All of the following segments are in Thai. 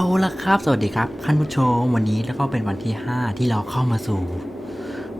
เอาละครับ สวัสดีครับท่านผู้ชมวันนี้แล้วก็เป็นวันที่ 5 ที่เราเข้ามาสู่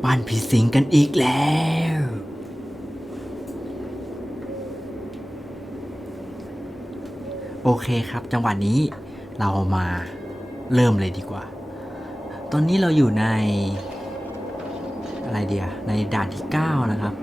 บ้านผีสิงกันอีกแล้ว โอเคครับ จังหวะนี้เรามาเริ่มเลยดีกว่า ตอนนี้เราอยู่ใน อะไรเดียในด่านที่ 9 นะครับ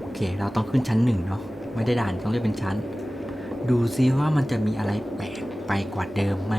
โอเค เราต้องขึ้นชั้นหนึ่งเนาะไม่ได้ด่านต้องเรียกเป็นชั้น ดูซิว่ามันจะมีอะไรแปลก ไปกว่าเดิมไหม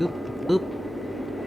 อึ๊บอึ๊บ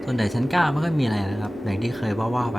ส่วนใหญ่ชั้นเก้ามันก็มีอะไรนะครับ อย่างที่เคยว่าว่าไป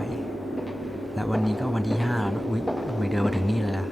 และวันนี้ก็วันที่ห้าแล้วนะอุ้ยทำไม่เดินมาถึงนี่เลยล่ะ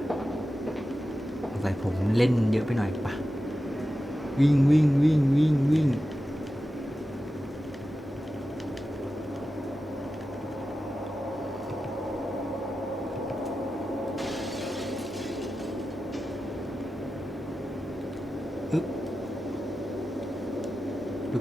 สงสัยผมเล่นเยอะไปหน่อยปะวิ่งวิ่งวิ่งวิ่งวิ่ง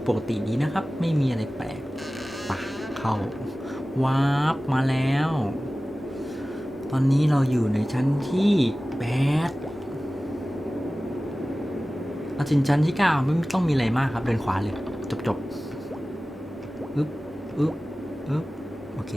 ปกติดีนะครับ ไม่มีอะไรแปลกปะเข้าวาร์ปมาแล้ว ตอนนี้เราอยู่ในชั้นที่แปดเอาจริงชั้นที่เก้าไม่ต้องมีอะไรมากครับ เดินขวาเลย จบจบอึ๊บอึ๊บอึ๊บโอเค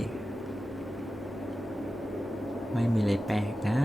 ไม่มีอะไรแปลกนะ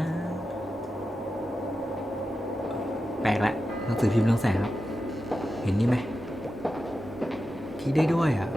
แปลกแหละหนังสือพิมพ์เรื่องแสงครับ เห็นนี่ไหม คลิได้ด้วยอะ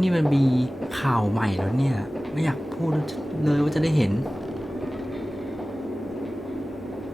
นี่มันมีข่าวใหม่แล้วเนี่ย ไม่อยากพูดเลยว่าจะได้เห็น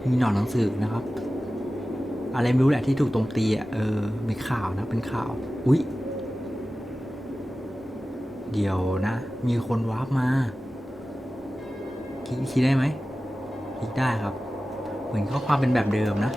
มีหนอนหนังสือนะครับ อะไรไม่รู้แหละที่ถูกตรงตีอะเออ มีข่าวนะ เป็นข่าว อุ๊ย เดี๋ยวนะ มีคนวาร์ปมาคลิกคลิกได้ไหมคลิกได้ครับ เหมือนข้อความเป็นแบบเดิมนะ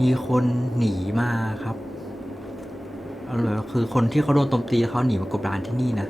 มีคนหนีมาครับเอาเลยคือคนที่เขาโดนตบตีเขาหนีมากบดานที่นี่นะ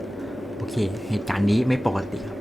โอเค เหตุการณ์นี้ไม่ปกติครับ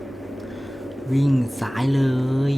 วิ่งซ้ายเลย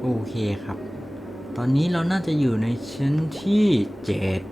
โอเคครับ ตอนนี้เราน่าจะอยู่ในชั้นที่เจ็ด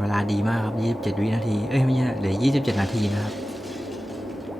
เวลาดีมากครับ 27 วินาที เอ้ยไม่ใช่เหลือ 27 นาทีนะครับ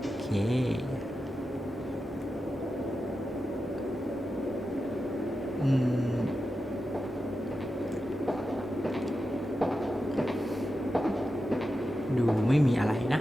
โอเคอืม ดูไม่มีอะไรนะ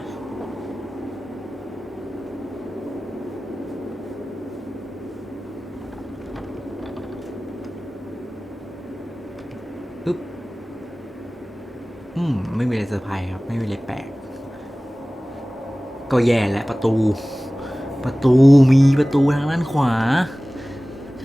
อึ๊บ อืม ไม่มีอะไรเซอร์ไพรส์ครับ ไม่มีอะไรแปลก ก็แย่แล้วประตู ประตูมีประตูทางด้านขวา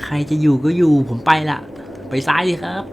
ใครจะอยู่ก็อยู่ผมไปละ ไปซ้ายดีครับ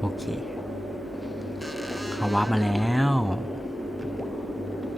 โอเคเขาวาร์ปมาแล้ว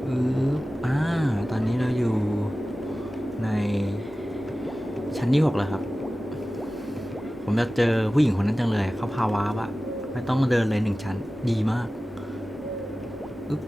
อืออ่า ตอนนี้เราอยู่ในชั้นที่หกแล้วครับ ผมจะเจอผู้หญิงคนนั้นจังเลย เขาพาวาร์ปอะไม่ต้องเดินเลยหนึ่งชั้น ดีมากอึ๊บ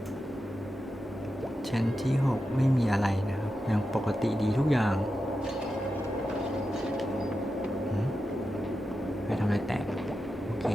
ชั้นที่หกไม่มีอะไรนะครับ ยังปกติดีทุกอย่างไปทำอะไรแตก โอเค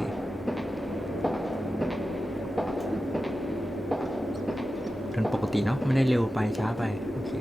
เดินปกติเนาะไม่ได้เร็วไปช้าไป โอเค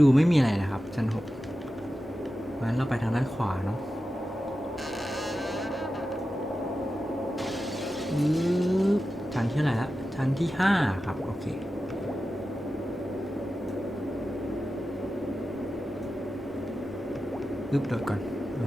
ดูไม่มีอะไรนะครับ ชั้นหกงั้นเราไปทางด้านขวาเนาะชั้นที่อะไหรละชั้นที่ห้าครับ โอเคอึบโดดก่อน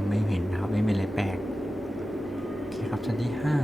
ไม่เห็นนะครับ ไม่เป็นอะไรแปลก โอเคครับชั้นที่ห้า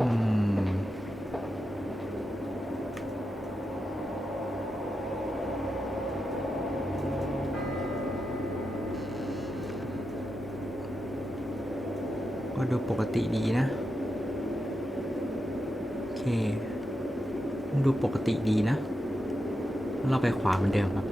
อืม ก็ดูปกติดีนะ โอเค ดูปกติดีนะ เราไปขวาเหมือนเดิมครับ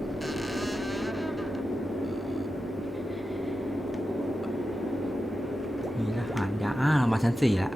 มีทหารยาอ้าเรามาชั้นสี่ละ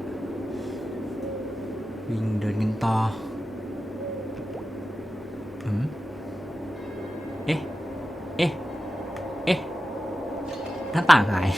วิ่งเดินกันต่ออืมเอ๊ะ เอ๊ะ เอ๊ะหน้าต่างหาย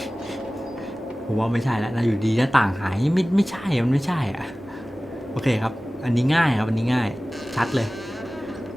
ผมว่าไม่ใช่แล้วนะอยู่ดีหน้าต่างหายไม่ไม่ใช่มันไม่ใช่อะโอเคครับ อันนี้ง่ายครับอันนี้ง่าย ชัดเลย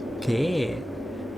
โอเค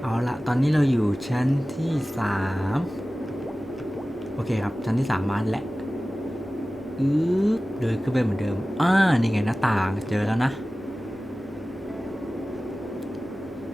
เอาละตอนนี้เราอยู่ชั้นที่สามโอเคครับ ชั้นที่สามมาแล้วอือเดินขึ้นไปเหมือนเดิมอ่านี่ไงหน้าต่างเจอแล้วนะ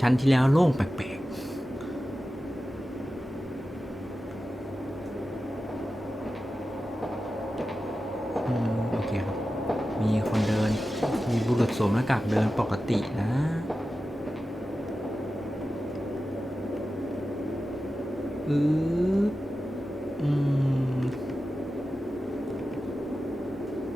ชั้นที่แล้วโล่งแปลก มีคนเดิน มีบุรุษสวมหน้ากากเดินปกตินะ อืออืม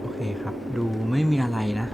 โอเคครับ ดูไม่มีอะไรนะ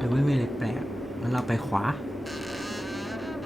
ดูไม่มีอะไรแปลกงั้นเราไปขวา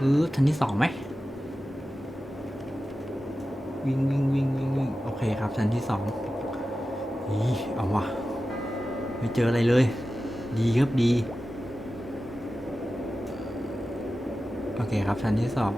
อือชั้นที่สองไหม วิ่งวิ่งวิ่งวิ่งวิ่งโอเคครับ ชั้นที่สองอีเอาวะไม่เจออะไรเลย ดีครับดี โอเคครับ ชั้นที่สอง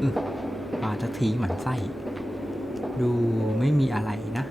อือปาจะทีหมันไส้ ดูไม่มีอะไรนะ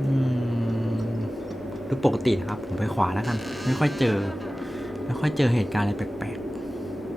อืมดูปก ตินะครับ ผมไปขวาแล้วกัน ไม่ค่อยเจอ ไม่ค่อยเจอเหตุการณ์อะไรแปลก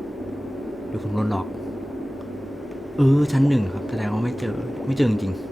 ๆดูผมโดนหลอก เออ ชั้นหนึ่งครับ แสดงว่าไม่เจอ ไม่เจอจริงๆ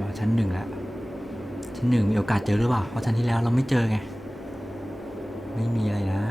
มาชั้นหนึ่งแล้วชั้นหนึ่งมีโอกาสเจอหรือเปล่า เพราะชั้นที่แล้วเราไม่เจอไง ไม่มีอะไรนะ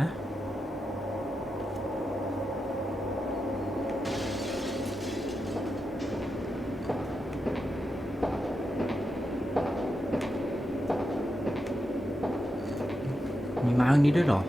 มีม้าตรง นี้ด้วยหรอ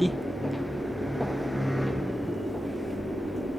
ดิ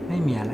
ไม่มีอะไร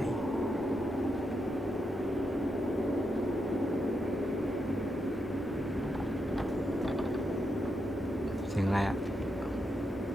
เสียงอะไรอะ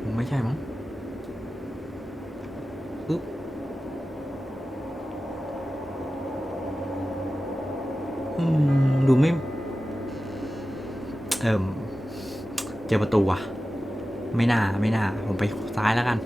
คงไม่ใช่มั้งปึ๊บอืมดูไม่ เอิ่มเจอประตูว่ะ ไม่น่า ไม่น่า ผมไปซ้ายแล้วกัน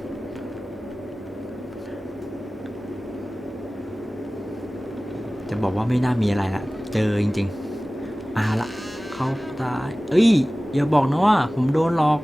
จะบอกว่าไม่น่ามีอะไรละเจอจริงๆอาละ เข้าตาย เอ้ย อย่าบอกนะว่า ผมโดนหลอก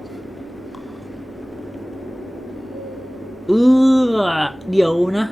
เออเดี๋ยวนะ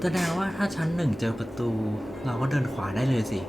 แสดงว่าถ้าชั้นหนึ่งเจอประตู เราก็เดินขวาได้เลยสิ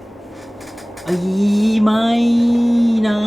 เอ้ไม่นะ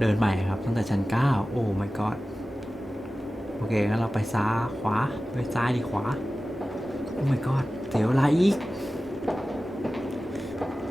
เดินใหม่ครับ ตั้งแต่ชั้นเก้าโอ้ my god โอเคงั้นเราไปซ้ายขวาไปซ้ายดีขวา โอ้ my god เสียเวลาอีก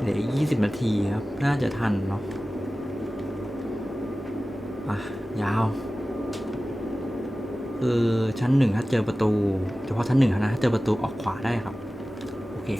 เหลือยี่สิบนาทีครับ น่าจะทันเนาะอะ ยาว คือชั้นหนึ่งถ้าเจอประตู เฉพาะชั้นหนึ่งนะถ้าเจอประตูออกขวาได้ครับ โอเค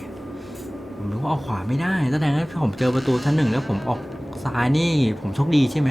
ผมรู้ว่าออกขวาไม่ได้แสดงว่าถ้าผมเจอประตูชั้นหนึ่งแล้วผมออกซ้ายนี่ ผมโชคดีใช่ไหม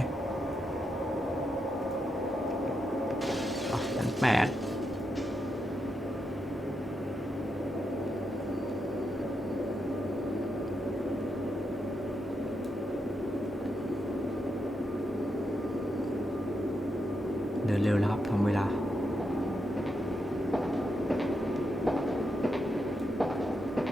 8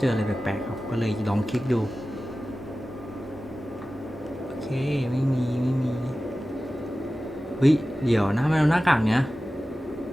เจออะไรแปลกๆครับ ก็เลยลองคลิกดู โอเค ไม่มี ไม่มีเฮ้ย เดี๋ยวนะทำไมเราหน้ากากเนี้ย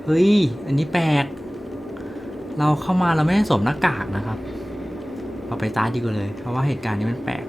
เฮ้ย อันนี้แปลก เราเข้ามาเราไม่ได้สวมหน้ากากนะครับ เราไปซ้ายดีกว่าเลย เพราะว่าเหตุการณ์นี้มันแปลก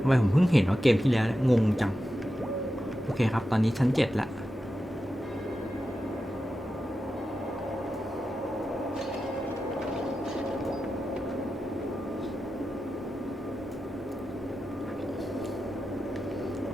ทำไมผมเพิ่งเห็นว่าเกมที่แล้วเนี่ยงงจัง โอเคครับ ตอนนี้ชั้นเจ็ดละ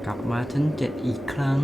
กลับมา ชั้นเจ็ดอีกครั้ง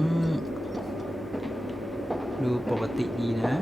ดูปกติดีนะ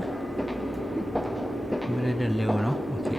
ไม่ได้เดินเร็วเนาะโอเค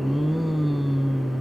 อืม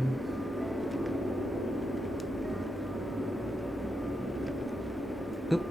อึ๊บ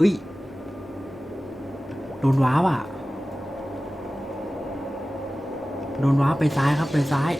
อุ้ย โดนว้าวอะ โดนว้าวไปซ้ายครับไปซ้าย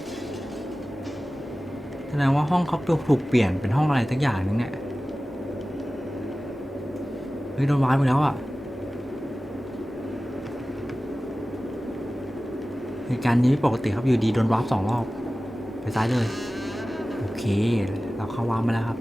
แสดงว่าห้องเขาถูกเปลี่ยนเป็นห้องอะไรสักอย่างนึงเนี่ยเฮ้ยโดนวาวไปแล้วอะเหตุการณ์นี้ไม่ปกติครับอยู่ดีโดนวาร์ปสองรอบ ไปซ้ายเลย โอเค เราเข้าวาร์ปมาแล้วครับ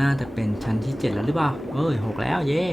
น่าจะเป็นชั้นที่เจ็ดแล้วหรือเปล่า เอ้ยหกแล้วเย่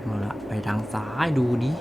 เอาละไปทางซ้ายดูดิ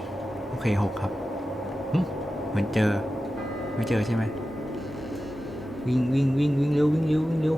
โอเคหกครับ เหมือนเจอ ไม่เจอใช่ไหมวิ่งวิ่งวิ่งวิ่งเร็ววิ่งเร็ววิ่งเร็ว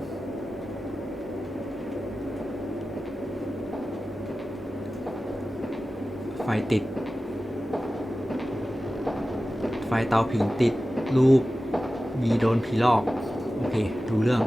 ไฟติด ไฟเตาผิงติดรูปมีโดนผีหลอก โอเค รู้เรื่อง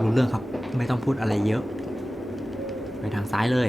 รู้เรื่องครับ ไม่ต้องพูดอะไรเยอะ ไปทางซ้ายเลย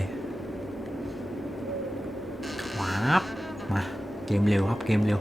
ขวาบมา เกมเร็วครับ เกมเร็ว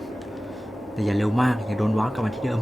แต่อย่าเร็วมาก อย่าโดนวาร์ปกลับมาที่เดิม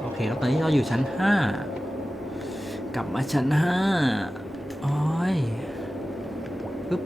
โอเคครับตอนนี้เราอยู่ชั้นห้ากลับมาชั้นห้าโอ้ยปึ๊บ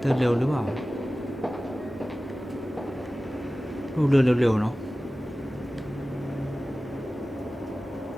เดินเร็วหรือเปล่า ดูเดินเร็วๆเนาะ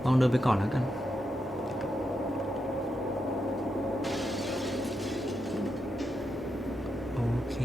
ลองเดินไปก่อนแล้วกัน โอเค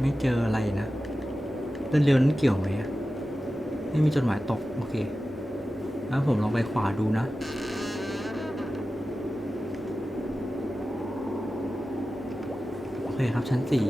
ไม่เจออะไรนะเดินเร็วนั้นเกี่ยวไหมอะไม่มีจดหมายตก โอเคงั้นผมลองไปขวาดูนะโอเคครับชั้นสี่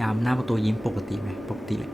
ยามหน้าประตูยิ้มปกติไหมปกติแหละ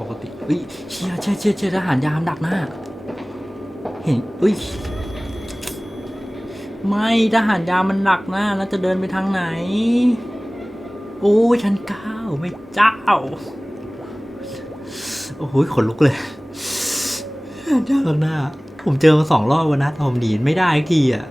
ปกติเฮ้ยเชี่ยเชี่ยเชี่ยเชี่ยทหารยามดักหน้า เห็นเอ้ย ไม่ทหารยามมันดักหน้าแล้วจะเดินไปทางไหน โอ้ยชั้นเก้าไม่เจ้า โอ้โหขนลุกเลยเจ้าหน้า ผมเจอมาสองรอบวันนะผมหนีไม่ได้สักทีอะ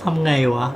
ทำไงวะ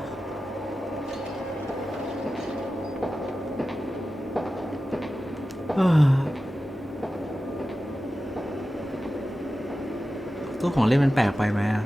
ตัวของเล่นมันแปลกไปไหมอะ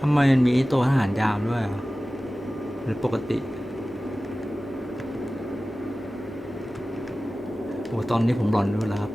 ทำไมมันมีตัวทหารยามด้วยหรือปกติ โอ้ตอนนี้ผมหลอนด้วยแล้วครับ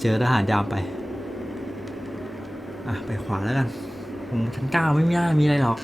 เจอทหารยามไป อะ ไปขวาแล้วกัน ผมชั้นเก้าไม่มีอะไรมีอะไรหรอก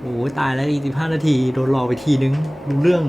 โอ้ตายแล้วอีกสิบห้านาที โดนรอไปทีนึง รู้เรื่อง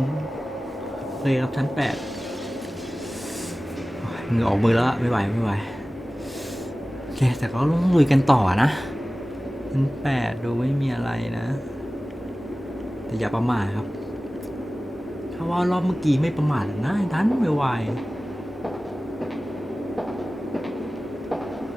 เลยครับชั้นแปดเงือออกมือแล้วอะไม่ไหว ไม่ไหวโอเคแต่ก็ต้องลุยกันต่อนะชั้นแปดดูไม่มีอะไรนะ แต่อย่าประมาทครับ ถ้าว่ารอบเมื่อกี้ไม่ประมาทหรอกนะดันไม่ไหว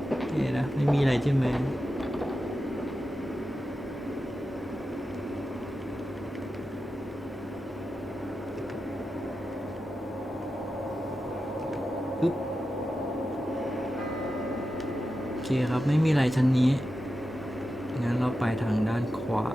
โอเคนะไม่มีอะไรใช่ไหมปึ๊บโอเคครับไม่มีอะไรชั้นนี้งั้นเราไปทางด้านขวา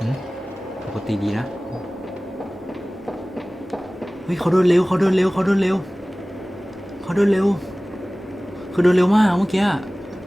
หืมปกติดีนะ เฮ้ยเขาเดินเร็วเขาเดินเร็วเขาเดินเร็วเขาเดินเร็วคือเดินเร็วมากเมื่อกี้อะ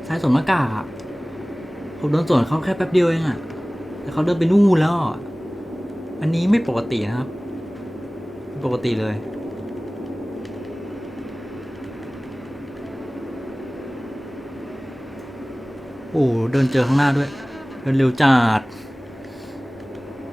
ซ้ายสวนมากาอะผมโดนสวนเขาแค่แป๊บเดียวเองอะแต่เขาเดินไปนู่นแล้วอันนี้ไม่ปกตินะครับไม่ปกติเลยโอ้เดินเจอข้างหน้าด้วย เดินเร็วจัด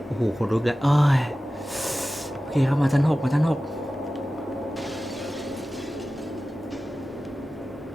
โอ้โหขนลุกแล้วเอ้ย อเคครับมาชั้นหกมาชั้นหก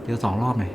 เดี๋ยวสองรอบหน่อย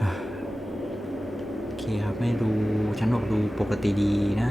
อะโอเคครับไม่ดูชั้นหกดูปกติดีนะ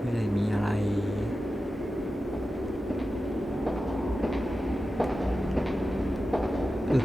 ไม่ได้มีอะไร อึ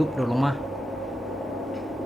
ปึ๊บโดดลงมา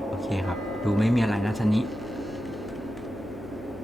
โอเคครับ ดูไม่มีอะไรนะชั้นนี้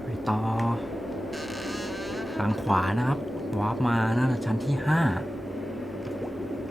ไปต่อ ทางขวานะครับ วาร์ปมาน่าจะชั้นที่ห้า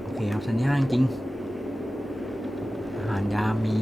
โอเคครับ ชั้นที่ห้าจริงๆอาหารยามมี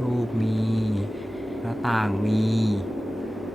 รูปมี หน้า ต่างมี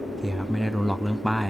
โอเคครับ ไม่ได้โดนหลอกเรื่องป้าย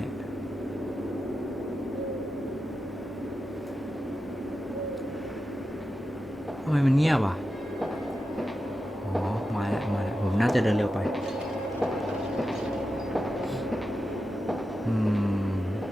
ทำไมมันเงียบอะ อ๋อ มาแล้ว มาแล้ว ผมน่าจะเดินเร็วไป อืม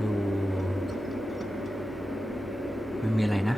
ดู ไม่มีอะไรนะ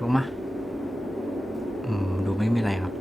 ลงมา อืม ดูไม่มีอะไรครับ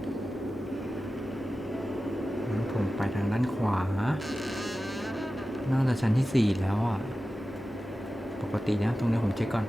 งั้นผมไปทางด้านขวา น่าจะชั้นที่สี่แล้วอะ ปกตินะ ตรงนี้ผมเช็คก่อน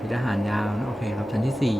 มีทหารยาวนะโอเคครับชั้นที่สี่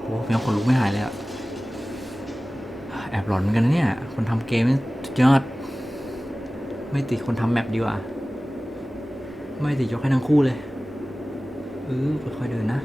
โอ้ยังขนลุกไม่หายเลยอะ แอบหลอนเหมือนกันนะเนี่ย คนทำเกมนี่ยอด ไม่ติดคนทำแมปดีกว่า ไม่ติดยกให้ทั้งคู่เลย เออค่อยๆเดินนะ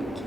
โอเค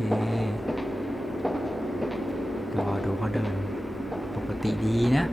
ดีนะ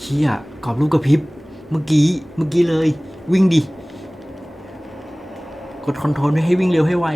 เชี่ยกรอบรูปกระพริบ เมื่อกี้ เมื่อกี้เลย วิ่งดิ กดคอนโทรลให้วิ่งเร็วให้ไว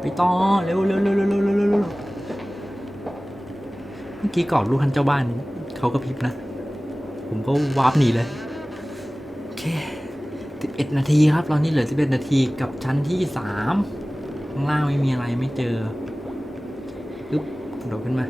ไปต่อ เร็วเร็วเร็วเร็วเร็วเมื่อกี้กรอบลูกท่านเจ้าบ้าน เขากระพริบนะ ผมก็วาร์ปหนีเลย โอเคสิบเอ็ดนาทีครับ ตอนนี้เหลือสิบเอ็ดนาทีกับชั้นที่สามข้างล่างไม่มีอะไรไม่เจอ โดดขึ้นมา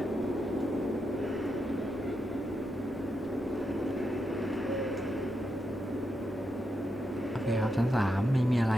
โอเคครับ ชั้นสามไม่มีอะไร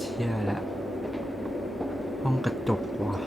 เชี่ยแหละ ห้องกระจกว่ะ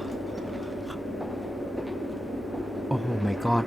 โอ้โหไม่กอด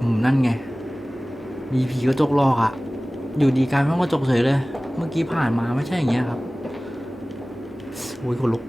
อืมนั่นไง มีผีกระจกหลอกอะ่ะ อยู่ดีกลายเป็นห้องกระจกเฉยเลย เมื่อกี้ผ่านมาไม่ใช่อย่างเงี้ยครับโอ้ยคนลุก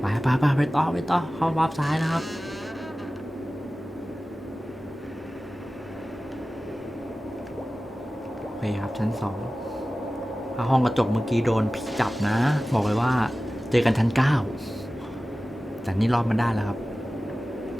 ไปไปไปไปต่อไปต่อเข้าวับซ้ายนะครับโอเคครับชั้นสองห้องกระจกเมื่อกี้โดนผีจับนะ บอกเลยว่า เจอกันชั้นเก้าแต่นี่รอดมาได้แล้วครับ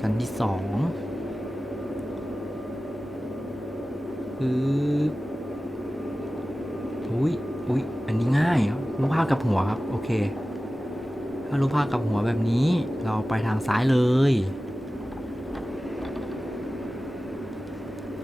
ชั้นที่สอง คืออุ้ยอุ้ยอันนี้ง่ายครับรูปภาพกับหัวครับ โอเค ถ้ารูปภาพกับหัวแบบนี้ เราไปทางซ้ายเลย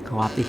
เขาวับดิ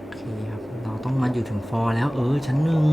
โอเคครับ เราต้องมาอยู่ถึงฟอร์แล้ว เออ ชั้นหนึ่ง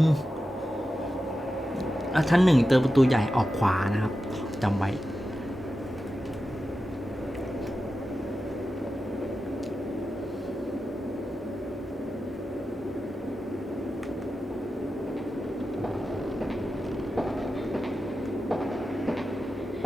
อะชั้นหนึ่งเจอประตูใหญ่ออกขวานะครับจำไว้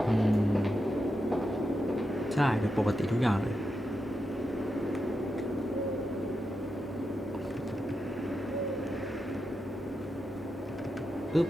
อืม ใช่เป็นปกติทุกอย่างเลย อึ๊บ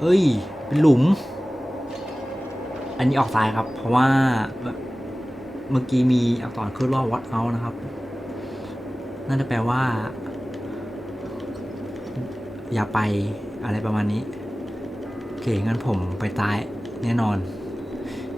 เอ้ย เป็นหลุม อันนี้ออกซ้ายครับ เพราะว่าเมื่อกี้มีอักษรขึ้นว่า what out นะครับน่าจะแปลว่า อย่าไปอะไรประมาณนี้โอเคงั้นผมไปตายแน่นอน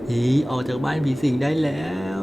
ฮีออกจากบ้านผีสิงได้แล้ว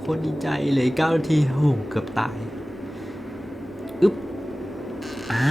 โคตรดีใจเลยเก้านาทีโอ้เกือบตาย อึ๊บ อ่า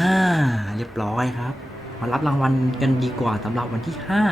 เรียบร้อยครับ มารับรางวัลกันดีกว่าสำหรับวันที่ห้า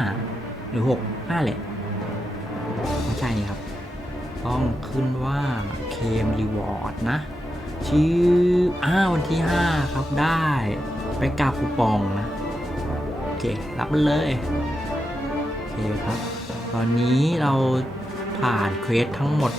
หรือหกห้าแหละ ไม่ใช่นี่ครับ ต้องขึ้นว่าเคมรีวอร์ดนะ ชื่ออ้าวันที่ 5 ครับได้ ไปกาคูปองนะ โอเค รับมันเลย โอเคครับ ตอนนี้เราผ่านเควสทั้งหมด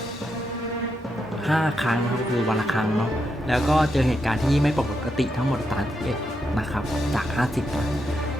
5 ครั้งครับคือวันละครั้งเนาะแล้วก็เจอเหตุการณ์ที่ไม่ปกติทั้งหมด31 นะครับ จาก 50นะ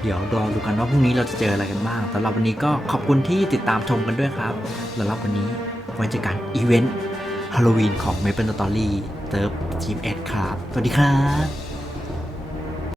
เดี๋ยวรอดูกันว่าพรุ่งนี้เราจะเจออะไรกันบ้างสำหรับวันนี้ก็ขอบคุณที่ติดตามชมกันด้วยครับสำหรับวันนี้ไว้เจอกันอีเวนต์ฮาโลวีนของ Maple Story เติร์ฟทีมเอ็ดครับ สวัสดีครับ